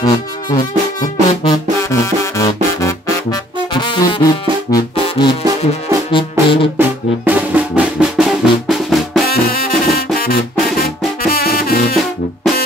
Mm-hmm.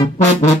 Mm-hmm.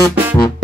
Música